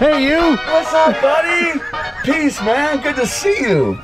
Hey, you! What's up, buddy? Peace, man. Good to see you.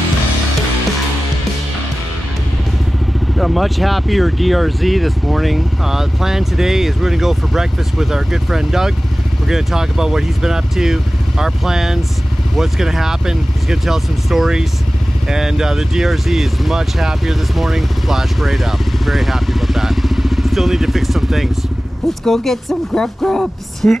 a much happier DRZ this morning. Uh, the plan today is we're gonna go for breakfast with our good friend Doug. We're gonna talk about what he's been up to, our plans, what's gonna happen. He's gonna tell some stories. And uh, the DRZ is much happier this morning. Flash right up. Very happy about that. Still need to fix some things. Let's go get some grub grubs. I'm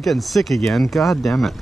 getting sick again. God damn it.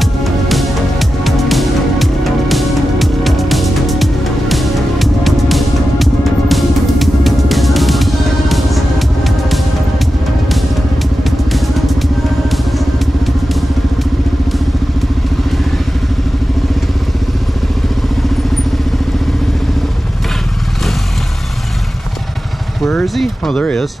Where is he? Oh, there he is.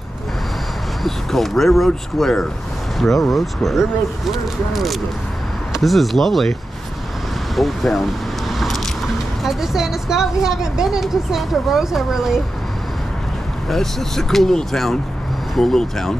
This is called Railroad Square. Railroad Square. Railroad Square is kind of This is lovely. old town. How'd you Santa Scott? We haven't been into Santa Rosa really. Uh, it's, it's a cool little town. Cool little town.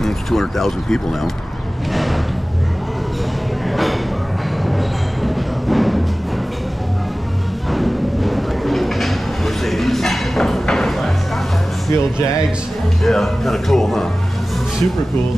And It's 200,000 people now. Mercedes. The old Jags. Yeah, kind of cool, huh? Super cool.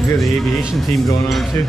We got the aviation team going on too.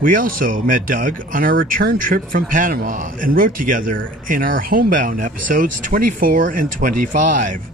We also met Doug on our return trip from Panama and rode together in our homebound episodes 24 and 25,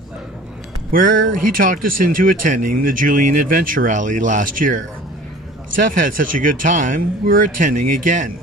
where he talked us into attending the Julian Adventure Rally last year. Seth had such a good time, we were attending again.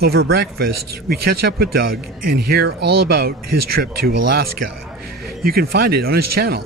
Over breakfast, we catch up with Doug and hear all about his trip to Alaska. You can find it on his channel,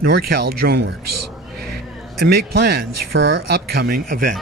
NorCal Droneworks, and make plans for our upcoming event.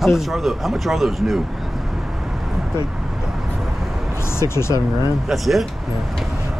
How much are those? How much are those new? Six or seven grand. That's it.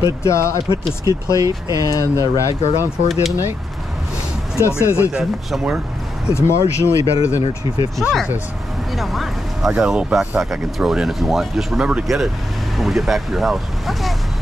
But uh, I put the skid plate and the rad guard on for it the other night. You Steph want me to says put it's, that somewhere. it's marginally better than her 250, Sure. she says. You don't mind. I got a little backpack I can throw it in if you want. Just remember to get it when we get back to your house. Okay.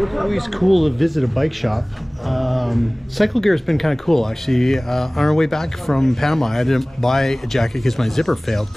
Always cool to visit a bike shop. Um, Cycle Gear has been kind of cool actually. Uh, on our way back from Panama, I didn't buy a jacket because my zipper failed,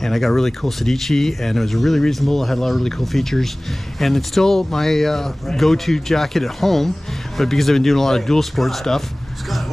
and I got a really cool Sedici, and it was really reasonable. It had a lot of really cool features, and it's still my uh, go-to jacket at home. But because I've been doing a lot of dual sport stuff, Scott,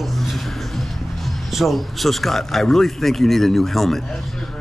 so so Scott, I really think you need a new helmet.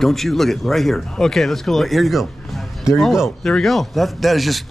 Don't you? Look at right here. okay, let's go. Right, here you go. There you oh, go. there we go. That that is just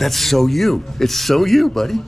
that's so you. It's so you, buddy.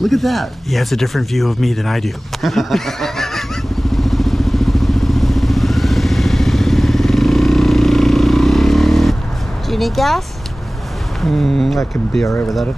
Look at that. He has a different view of me than I do. Do you need gas? Mm, I can be all right without it.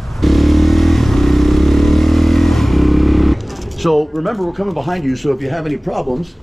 So remember, we're coming behind you. So if you have any problems,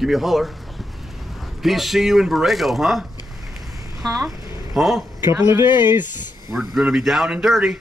give me a holler. Peace. See you in Borrego, huh? Huh? Huh? Couple of days. We're gonna be down and dirty.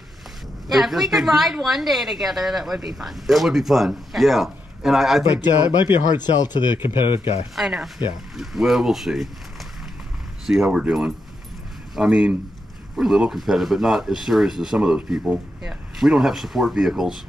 Yeah, Big- if we could ride one day together, that would be fun. That would be fun. Okay. Yeah. And I, I think But you uh, know, it might be a hard sell to the competitive guy. I know. Yeah. Well, we'll see. See how we're doing. I mean, we're a little competitive, but not as serious as some of those people. Yeah. We don't have support vehicles.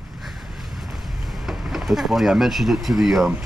That's funny. I mentioned it to the um,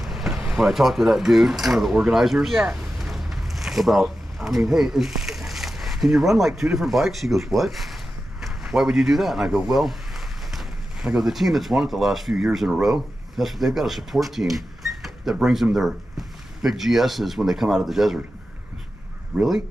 when I talked to that dude, one of the organizers. Yeah. about, I mean, hey, is, can you run like two different bikes? He goes, what? Why would you do that? And I go, well, I go, the team that's won it the last few years in a row, that's they've got a support team that brings them their big GSs when they come out of the desert. Really?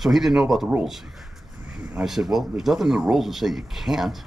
So he didn't know about the rules. And I said, well, there's nothing in the rules that say you can't.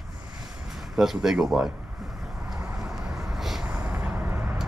That's what they go by.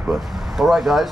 But, all right, guys.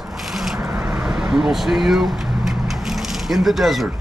We will see you in the desert.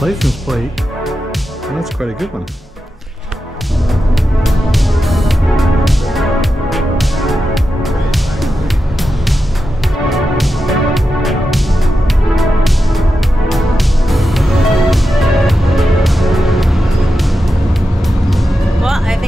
License plate. That's quite a good one.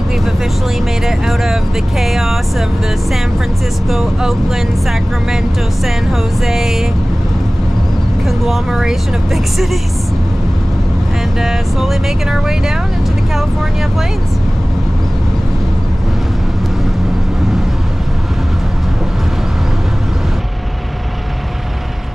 We've officially made it out of the chaos of the San Francisco, Oakland, Sacramento, San Jose conglomeration of big cities. And uh, slowly making our way down into the California plains.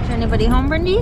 Is anybody home, Brindy?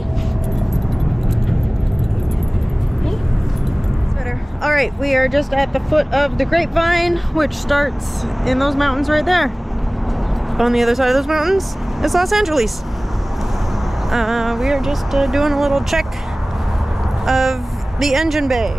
It's better. All right, we are just at the foot of the Grapevine, which starts in those mountains right there. On the other side of those mountains is Los Angeles. Uh, we are just uh, doing a little check of the engine bay.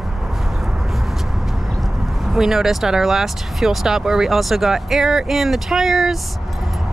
We noticed at our last fuel stop where we also got air in the tires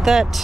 that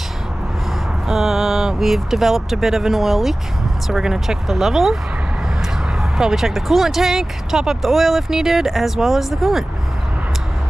uh, we've developed a bit of an oil leak. So we're going to check the level. Probably check the coolant tank, top up the oil if needed, as well as the coolant.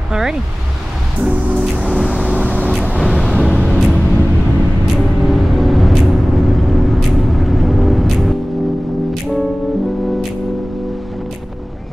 Alrighty.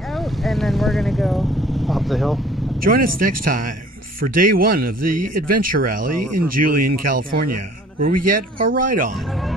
Out, and then we're gonna go Up the hill. Join us next time for day one of the Adventure Rally in Julian, California, where we get a ride on.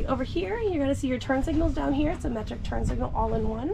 Directly over here, you're gonna see your turn signals down here. It's a metric turn signal all in one.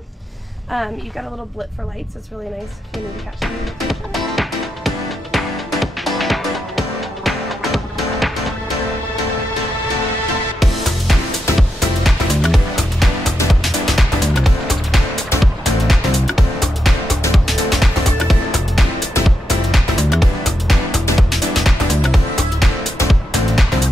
Um, you've got a little blip for lights. It's really nice if you need to catch them.